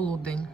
полудень.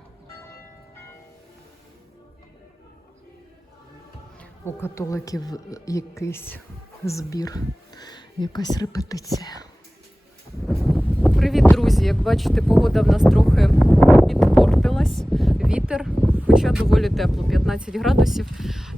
У католиків якийсь збір, якась репетиція. Привіт, друзі! Як бачите, погода в нас трохи підпортилась. Вітер, хоча доволі тепло, 15 градусів.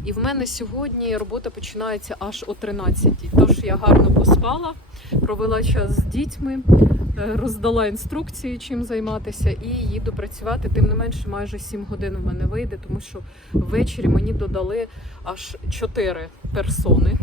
І в мене сьогодні робота починається аж о 13. Тож я гарно поспала, провела час з дітьми, роздала інструкції, чим займатися, і їду працювати. Тим не менше, майже 7 годин в мене вийде, тому що ввечері мені додали аж 4 персони.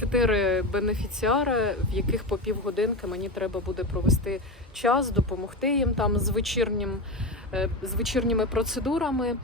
Чотири бенефіціари, в яких по півгодинки мені треба буде провести час, допомогти їм там з вечірнім, е, з вечірніми процедурами.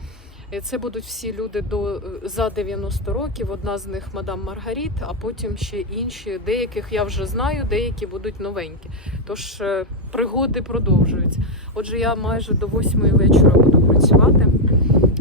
Це будуть всі люди до за 90 років. Одна з них мадам Маргаріт, а потім ще інші. Деяких я вже знаю, деякі будуть новенькі. Тож е, пригоди продовжуються. Отже, я майже до 8 вечора буду працювати.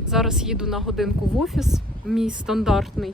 Зараз їду на годинку в офіс, мій стандартний.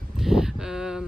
Е,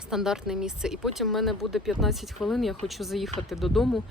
Стандартне місце, і потім в мене буде 15 хвилин. Я хочу заїхати додому,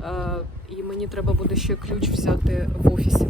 е, і мені треба буде ще ключ взяти в офісі.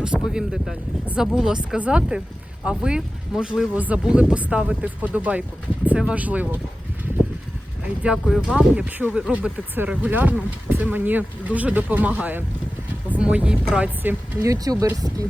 Розповім деталі. Забула сказати, а ви, можливо, забули поставити вподобайку. Це важливо. Е, Дякую вам. Якщо ви робите це регулярно, це мені дуже допомагає в моїй праці ютюберській.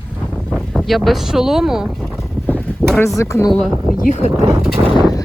Я без шолому ризикнула їхати.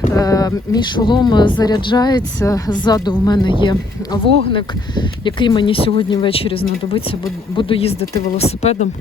Е, Мій шолом заряджається. Ззаду в мене є вогник, який мені сьогодні ввечері знадобиться. Буд- Буду їздити велосипедом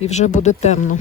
і вже буде темно.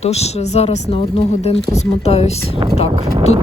Тож зараз на одну годинку змотаюсь так. Тут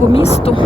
по місту,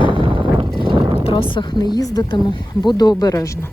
по трасах не їздитиму, буду обережна.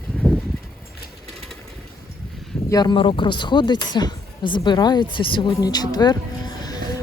Ярмарок розходиться, збирається сьогодні четвер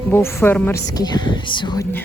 був фермерський сьогодні.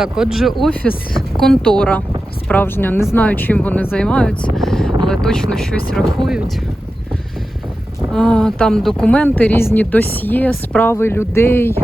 Так, отже, офіс, контора справжня. Не знаю, чим вони займаються, але точно щось рахують. Там документи, різні досьє, справи людей.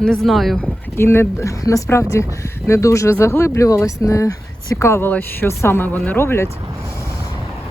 Не знаю. І не, насправді не дуже заглиблювалась, не цікавилась, що саме вони роблять.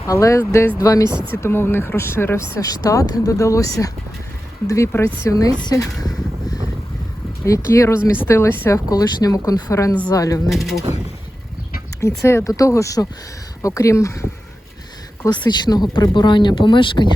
Але десь два місяці тому в них розширився штат, додалося дві працівниці які розмістилися в колишньому конференц-залі в них був. І це до того, що окрім класичного прибирання помешкань,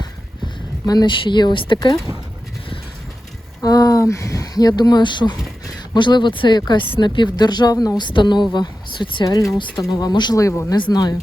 в мене ще є ось таке. А, я думаю, що можливо це якась напівдержавна установа, соціальна установа, можливо, не знаю.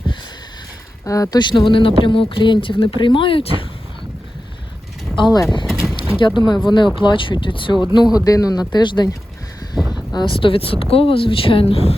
Е, точно вони напряму клієнтів не приймають, але я думаю, вони оплачують цю одну годину на тиждень е, стовідсотково, звичайно.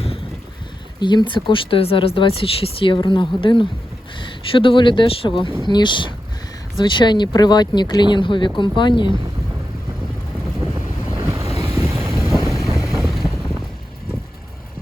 Їм це коштує зараз 26 євро на годину, що доволі дешево, ніж звичайні приватні клінінгові компанії.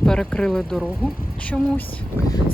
Перекрили дорогу чомусь.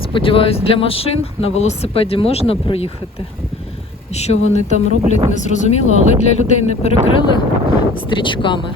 Сподіваюсь, для машин на велосипеді можна проїхати. Що вони там роблять, не зрозуміло, але для людей не перекрили стрічками.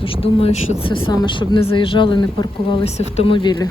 Тож думаю, що це саме, щоб не заїжджали, не паркувалися автомобілі.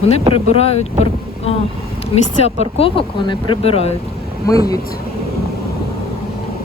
Вони прибирають пар... а, місця парковок, вони прибирають, миють.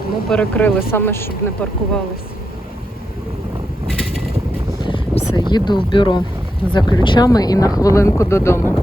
Тому перекрили саме, щоб не паркувалися. Все, їду в бюро. за ключами і на хвилинку додому.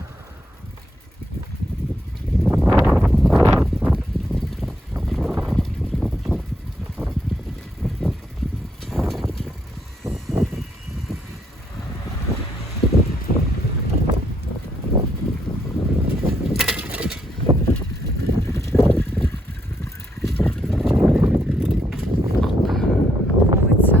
Вулиця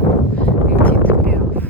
Едіти Піаф.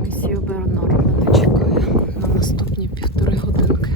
Месьє Бернар мене чекає на наступні півтори годинки.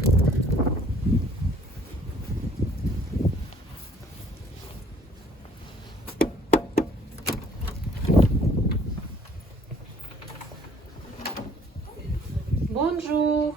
Бонжур.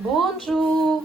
Бонжур.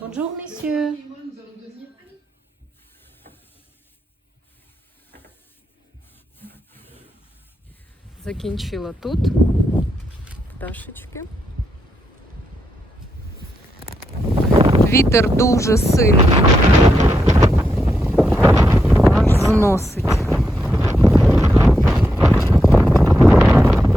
Бонжур, месье. Закінчила тут пташечки. Вітер дуже сильний. Аж зносить.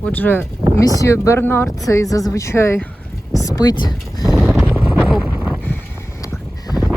Отже, місьє Бернар цей зазвичай спить.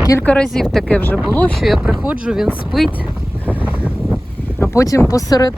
Кілька разів таке вже було, що я приходжу, він спить, потім посеред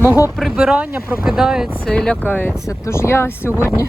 мого прибирання прокидається і лякається. Тож я сьогодні.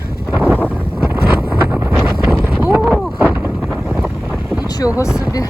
Ох, нічого собі.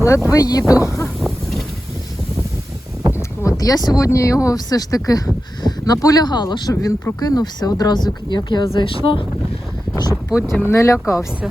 Ледве їду. От я сьогодні його все ж таки наполягала, щоб він прокинувся одразу, як я зайшла, щоб потім не лякався.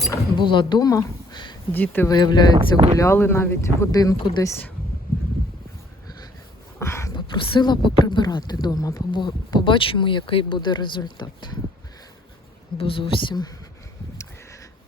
Так, була вдома. Діти, виявляється, гуляли навіть годинку десь. Попросила поприбирати вдома. Побачимо, який буде результат. Бо зовсім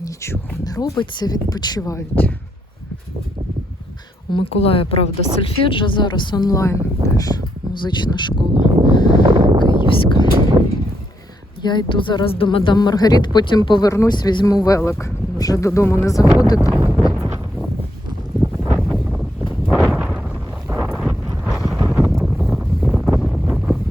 нічого не робиться, відпочивають. У Миколая, правда, сольфеджа зараз онлайн, теж музична школа київська. Я йду зараз до мадам Маргарит, потім повернусь, візьму велик. Вже додому не заходити.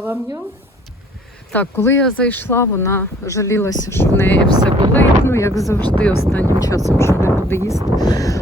Va? Так, коли я зайшла, вона жалілася, що в неї все болить. Ну, як завжди, останнім часом, що не буде їсти.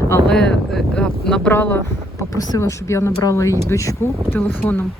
Але е, е, набрала, попросила, щоб я набрала її дочку телефоном.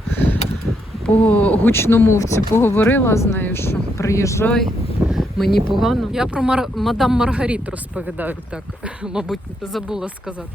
По гучномовцю поговорила з нею, що приїжджай, мені погано. Я про Мар... мадам Маргарит розповідаю так, мабуть, забула сказати.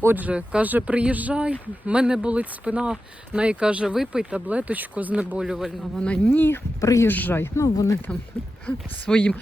Отже, каже, приїжджай, в мене болить спина. Вона каже, випий таблеточку знеболювальну. Вона ні, приїжджай. Ну, вони там своїм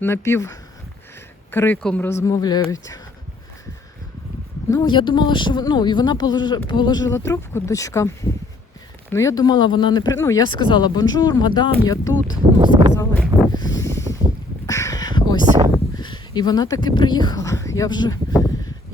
напівкриком розмовляють. Ну, я думала, що ну, і вона положила трубку, дочка. Ну, я думала, вона не при. Ну, я сказала бонжур, мадам, я тут. Ну, сказала. Ось. І вона таки приїхала. Я вже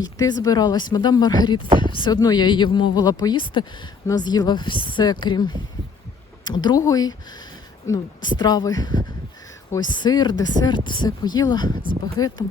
йти збиралась. Мадам Маргарит, все одно я її вмовила поїсти. Вона з'їла все, крім другої ну, страви. Ось сир, десерт, все поїла з багетом,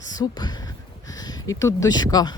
суп. І тут дочка.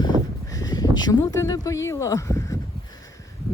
Чому ти не поїла?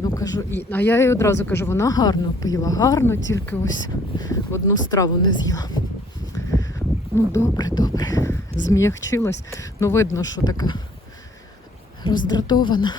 Ну кажу, і... а я їй одразу кажу, вона гарно поїла, гарно, тільки ось одну страву не з'їла. Ну, добре, добре. Зм'ягчилась. Ну, видно, що така роздратована.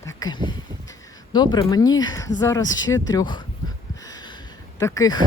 Таке. Добре, мені зараз ще трьох таких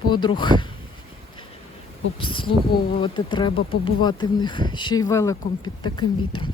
подруг обслуговувати треба, побувати в них ще й великом під таким вітром.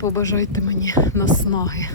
Побажайте мені наснаги.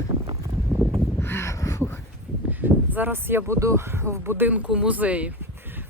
Зараз я буду в будинку музеї.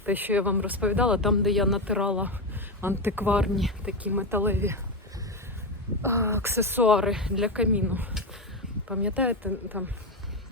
Те, що я вам розповідала, там, де я натирала антикварні такі металеві аксесуари для каміну. Пам'ятаєте, там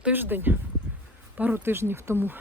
тиждень, пару тижнів тому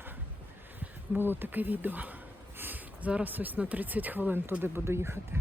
було таке відео. Зараз ось на 30 хвилин туди буду їхати.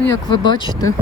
Ну, як ви бачите,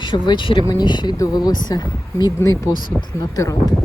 що ввечері мені ще й довелося мідний посуд натирати.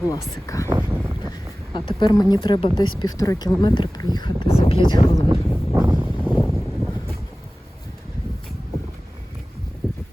Класика. А тепер мені треба десь півтори кілометри проїхати за 5 хвилин.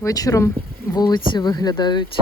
Вечором вулиці виглядають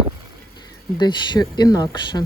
дещо інакше.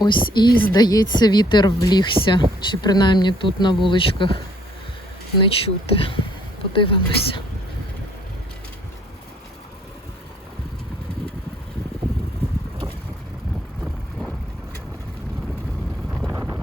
Ось і, здається, вітер влігся, чи принаймні тут на вуличках не чути. Подивимося.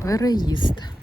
Переїзд.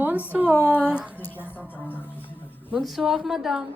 Bonsoir. Bonsoir, madame.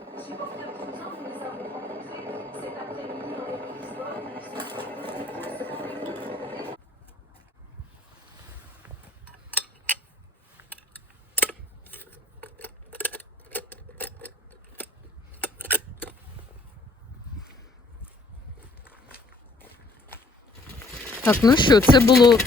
Так, ну що, це було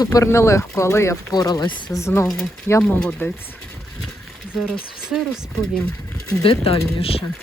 супер нелегко, але я впоралась знову. Я молодець. Зараз все розповім детальніше.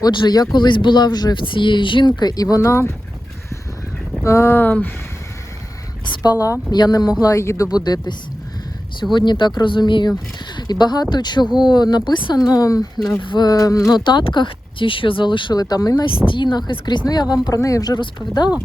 Отже, я колись була вже в цієї жінки, і вона е, спала, я не могла її добудитись. Сьогодні так розумію. І багато чого написано в нотатках, ті, що залишили там і на стінах, і скрізь. Ну, я вам про неї вже розповідала.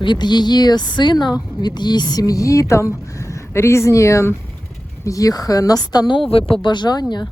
Від її сина, від її сім'ї, там різні їх настанови, побажання.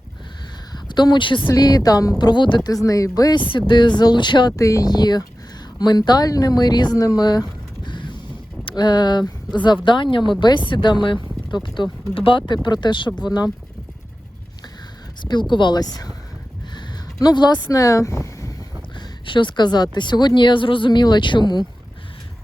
В тому числі там проводити з нею бесіди, залучати її ментальними різними е, завданнями, бесідами, тобто дбати про те, щоб вона спілкувалась. Ну, власне, що сказати, сьогодні я зрозуміла чому.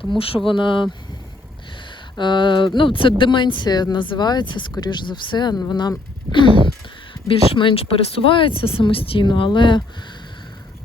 Тому що вона, е, ну, це деменція називається, скоріш за все. Вона більш-менш пересувається самостійно, але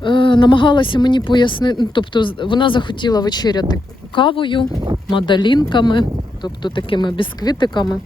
е, намагалася мені пояснити, тобто вона захотіла вечеряти кавою, мадалінками, тобто такими бісквітиками.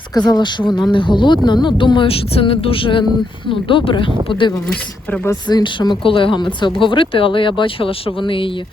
Сказала, що вона не голодна. Ну, думаю, що це не дуже ну, добре. Подивимось. Треба з іншими колегами це обговорити, але я бачила, що вони її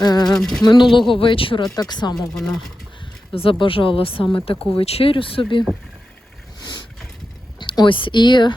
е, минулого вечора так само вона забажала саме таку вечерю собі. Ось і,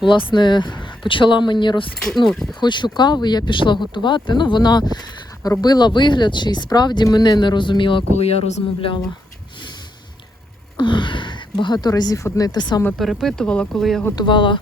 власне, почала мені розп... ну, хочу кави, я пішла готувати. Ну, вона робила вигляд, чи й справді мене не розуміла, коли я розмовляла. Багато разів одне те саме перепитувала, коли я готувала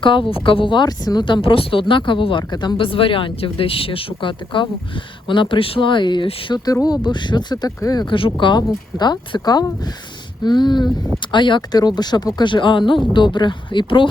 каву в кавоварці. Ну там просто одна кавоварка, там без варіантів де ще шукати каву. Вона прийшла і що ти робиш? Що це таке? Я кажу, каву. Да, це кава. А як ти робиш? А покажи. А, ну добре. І про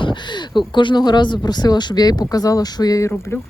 кожного разу просила, щоб я їй показала, що я їй роблю.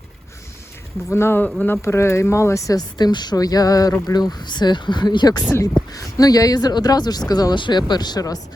Бо вона, вона переймалася з тим, що я роблю все як слід. Ну, я їй одразу ж сказала, що я перший раз.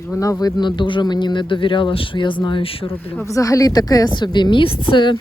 І вона, видно, дуже мені не довіряла, що я знаю, що роблю. Взагалі таке собі місце,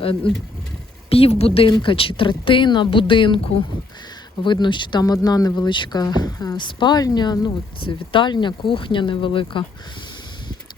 е, пів будинка чи третина будинку. Видно, що там одна невеличка е, спальня, ну, це вітальня, кухня невелика.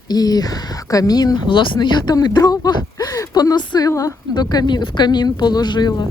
І камін. Власне, я там і дрова поносила до камін, в камін положила.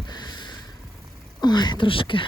Ой, трошки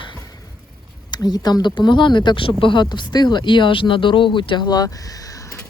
їй там допомогла, не так, щоб багато встигла, і аж на дорогу тягла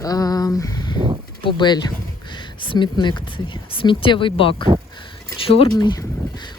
е, побель, смітник цей, сміттєвий бак. Чорний.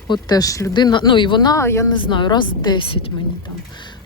От теж людина. Ну і вона, я не знаю, раз 10 мені там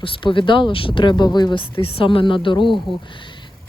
розповідала, що треба вивезти саме на дорогу.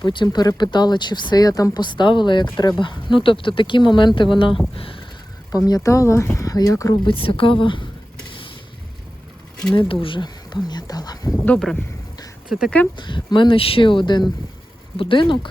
Потім перепитала, чи все я там поставила як треба. Ну, тобто такі моменти вона пам'ятала, як робиться кава, не дуже пам'ятала. Добре, це таке. У мене ще один будинок,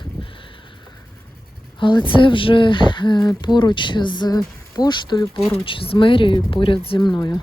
але це вже е, поруч з поштою, поруч з мерією, поряд зі мною.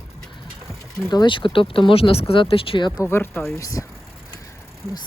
Недалечко, тобто можна сказати, що я повертаюся.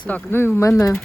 Так, ну і в мене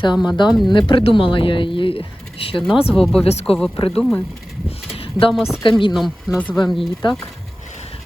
ця мадам, не придумала я її ще назву, обов'язково придумаю. Дама з каміном, назвемо її так.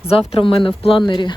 Завтра в мене в планері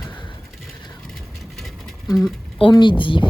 оміді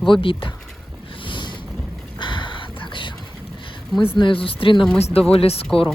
в обід. Так що ми з нею зустрінемось доволі скоро.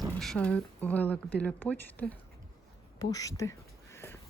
Залишаю велик біля почти, пошти.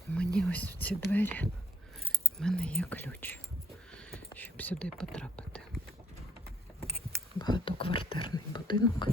Мені ось в ці двері. в мене є ключ щоб сюди потрапити. Багатоквартирний будинок.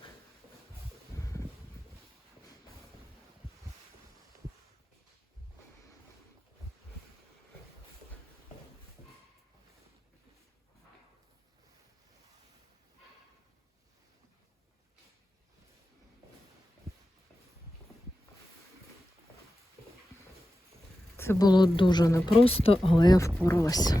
Це було дуже непросто, але я впоралася.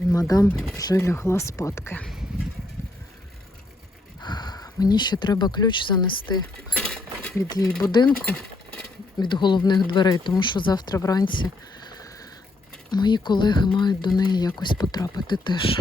І мадам вже лягла спадки. Мені ще треба ключ занести від її будинку, від головних дверей, тому що завтра вранці мої колеги мають до неї якось потрапити теж.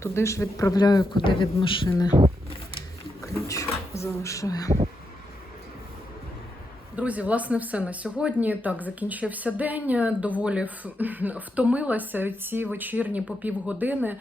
Туди ж відправляю, куди від машини. Ключ залишаю. Друзі, власне, все на сьогодні. Так, закінчився день. Доволі втомилася ці вечірні по півгодини.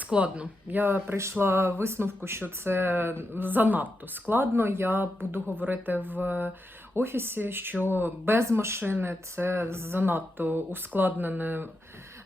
Складно. Я прийшла висновку, що це занадто складно. Я буду говорити в офісі, що без машини це занадто ускладнене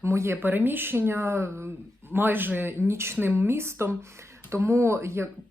моє переміщення майже нічним містом. Тому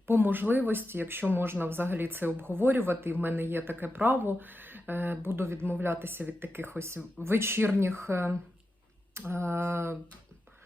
по можливості, якщо можна взагалі це обговорювати, і в мене є таке право, е, буду відмовлятися від таких ось вечірніх е, е,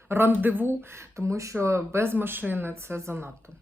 рандеву, тому що без машини це занадто.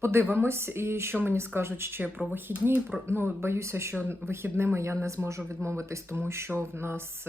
Подивимось, і що мені скажуть ще про вихідні. Про ну боюся, що вихідними я не зможу відмовитись, тому що в нас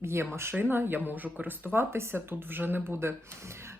є машина, я можу користуватися. Тут вже не буде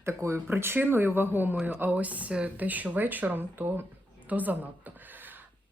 такою причиною вагомою. А ось е, те, що вечором, то, то занадто.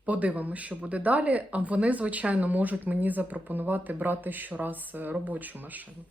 Подивимося, що буде далі. А вони, звичайно, можуть мені запропонувати брати щораз е, робочу машину.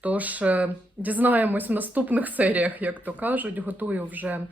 Тож е, дізнаємось в наступних серіях, як то кажуть. Готую вже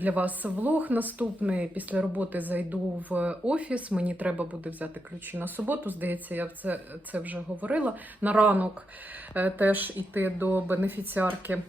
для вас влог наступний. Після роботи зайду в офіс. Мені треба буде взяти ключі на суботу. Здається, я це, це вже говорила. На ранок теж іти до бенефіціарки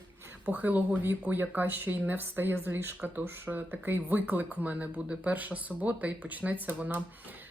похилого віку, яка ще й не встає з ліжка. Тож е, такий виклик в мене буде перша субота, і почнеться вона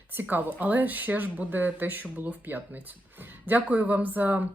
цікаво. Але ще ж буде те, що було в п'ятницю. Дякую вам за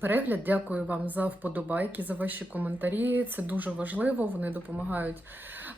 перегляд. Дякую вам за вподобайки, за ваші коментарі. Це дуже важливо. Вони допомагають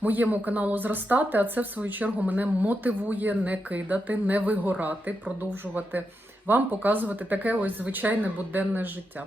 моєму каналу зростати. А це, в свою чергу, мене мотивує не кидати, не вигорати, продовжувати вам показувати таке ось звичайне буденне життя.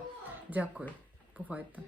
Дякую. Бувайте.